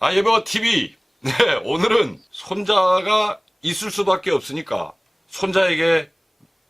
아예버 TV. 네, 오늘은 손자가 있을 수밖에 없으니까 손자에게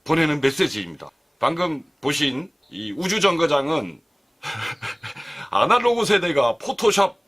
보내는 메시지입니다. 방금 보신 이 우주정거장은 아날로그 세대가 포토샵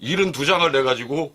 72장을 내가지고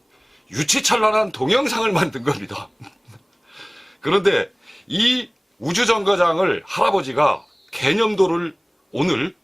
유치찬란한 동영상을 만든 겁니다. 그런데 이 우주정거장을 할아버지가 개념도를 오늘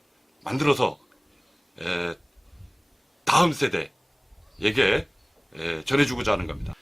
만들어서 에, 다음 세대 에게 에, 전해주고자 하는 겁니다.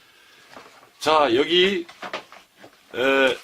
자 여기 에,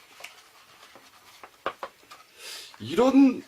이런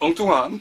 엉뚱한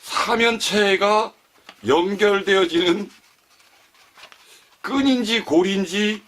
사면체가 연결되어지는 끈인지 골인지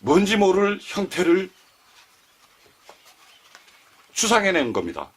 뭔지 모를 형태를 추상해낸 겁니다.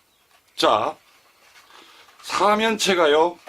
자, 사면체가요,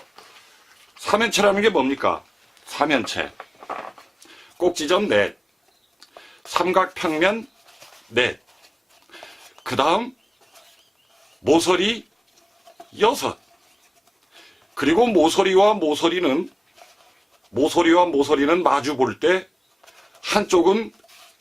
사면체라는 게 뭡니까? 사면체. 꼭지점 넷. 삼각평면 넷. 그 다음, 모서리 여섯. 그리고 모서리와 모서리는, 모서리와 모서리는 마주 볼 때, 한쪽은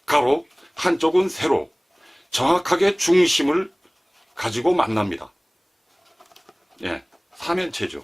가로, 한쪽은 세로. 정확하게 중심을 가지고 만납니다. 예, 사면체죠.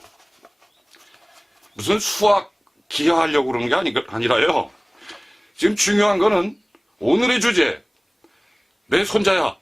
무슨 수학 기하하려고 그러는 게 아니, 아니라요. 지금 중요한 거는 오늘의 주제. 내 손자야.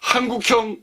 한국형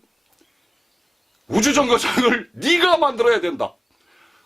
우주정거장을 네가 만들어야 된다.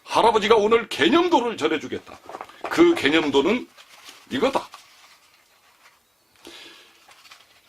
할아버지가 오늘 개념도를 전해주겠다. 그 개념도는 이거다.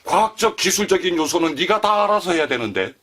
과학적 기술적인 요소는 네가 다 알아서 해야 되는데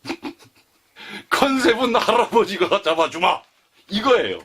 컨셉은 할아버지가 잡아주마. 이거예요.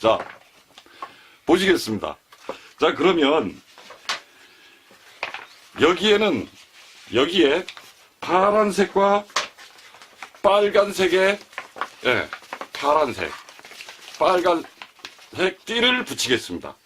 자, 보시겠습니다. 자, 그러면 여기에는 여기에 파란색과 빨간색의 예, 파란색, 빨간색 띠를 붙이겠습니다.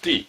띠.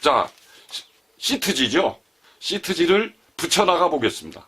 자, 시- 시트지죠? 시트지를 붙여나가 보겠습니다.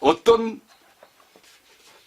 어떤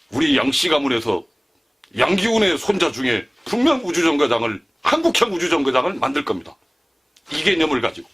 우리 양씨 가문에서 양기훈의 손자 중에 분명 우주정거장을 한국형 우주정거장을 만들 겁니다. 이 개념을 가지고.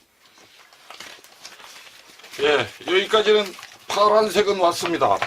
예, 여기까지는 파란색은 왔습니다.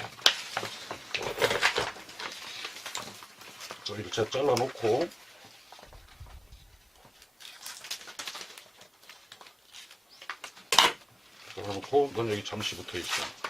자, 이렇게 잘라놓고 잘라놓고 넌 여기 잠시 붙어 있어.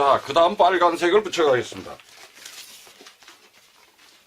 자, 그 다음 빨간색을 붙여가겠습니다.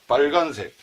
빨간색.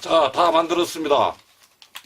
자, 다 만들었습니다.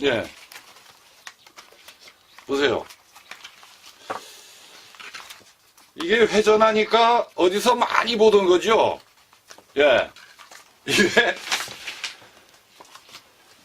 예. 보세요. 이게 회전하니까 어디서 많이 보던 거죠? 예. 이게,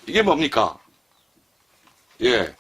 이게 뭡니까? 예.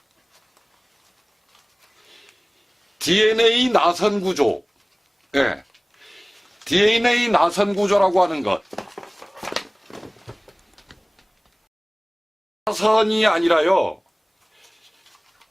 DNA 나선 구조. 예. DNA 나선 구조라고 하는 것. 선이 아니라요.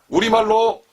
우리말로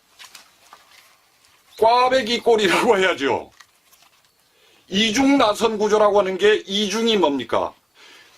꽈배기 꼴이라고 해야죠. 이중 나선 구조라고 하는 게 이중이 뭡니까?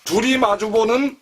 둘이 마주보는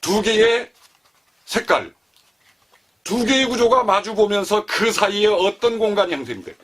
두 개의 색깔, 두 개의 구조가 마주보면서 그 사이에 어떤 공간이 형성돼.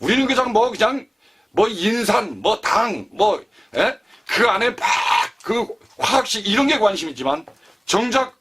우리는 그냥 뭐 그냥 뭐 인산, 뭐 당, 뭐 예? 그 안에 막 그 화학식 이런 게 관심 있지만 정작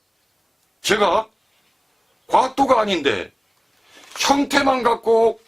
제가 과학도가 아닌데 형태만 갖고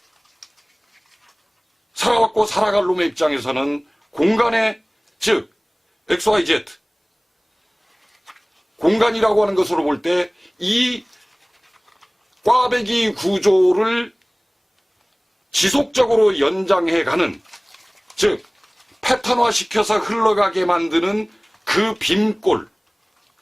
살아왔고 살아갈 놈의 입장에서는 공간의 즉 XYZ 공간이라고 하는 것으로 볼 때 이 꽈배기 구조를 지속적으로 연장해 가는 즉 패턴화 시켜서 흘러가게 만드는 그 빈골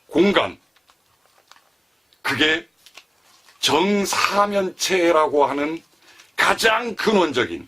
공간 그게 정사면체라고 하는 가장 근원적인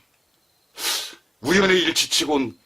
우연의 일치치곤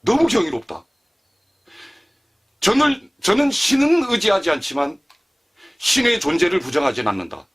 너무 경이롭다. 저는, 저는 신은 의지하지 않지만 신의 존재를 부정하진 않는다.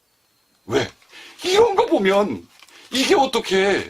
왜? 이런 거 보면 이게 어떻게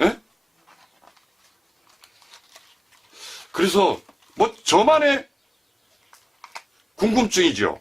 에? 그래서 뭐 저만의 궁금증이죠.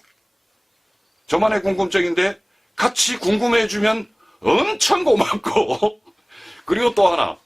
저만의 궁금증인데 같이 궁금해주면 엄청 고맙고 그리고 또 하나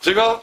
제가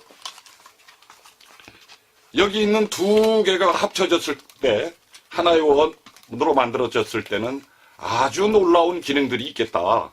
여기 있는 두 개가 합쳐졌을 때 하나의 원으로 만들어졌을 때는 아주 놀라운 기능들이 있겠다.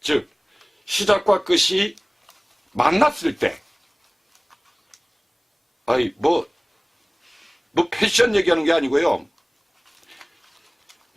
즉 시작과 끝이 만났을 때 아이 뭐 뭐 패션 얘기하는 게 아니고요.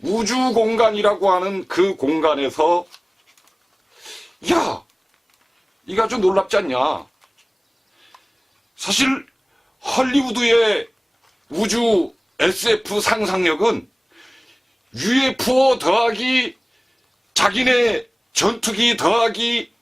우주 공간이라고 하는 그 공간에서 야 이거 아주 놀랍지 않냐 사실 헐리우드의 우주 SF 상상력은 UFO 더하기 자기네 전투기 더하기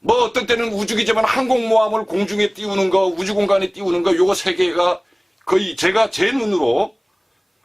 뭐 어떤 때는 우주기지만 항공모함을 공중에 띄우는 거 우주 공간에 띄우는 거 요거 세 개가 거의 제가 제 눈으로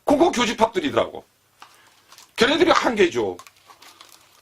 그거 교집합들이더라고 걔네들이 한계죠.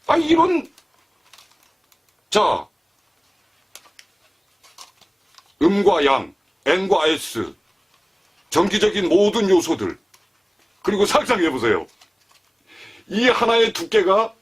아, 이런, 자, 음과 양, N과 S, 정기적인 모든 요소들, 그리고 상상해 보세요. 이 하나의 두께가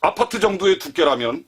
아파트 정도의 두께라면,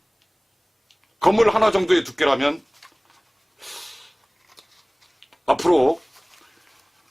건물 하나 정도의 두께라면, 앞으로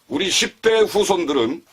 우리 10대 후손들은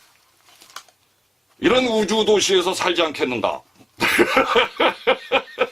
이런 우주 도시에서 살지 않겠는가?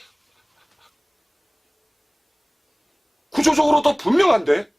구조적으로 더 분명한데?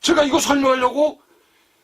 제가 이거 설명하려고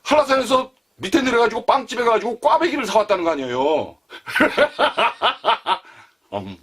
한라산에서 밑에 내려가지고 빵집에 가가지고 꽈배기를 사왔다는 거 아니에요. 음.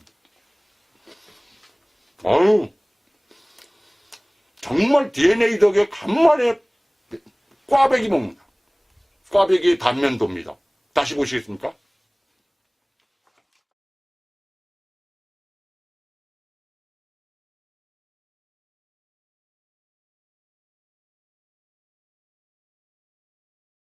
아유, 정말 DNA 덕에 간만에 꽈배기 먹는다. 꽈배기의 단면도입니다. 다시 보시겠습니까?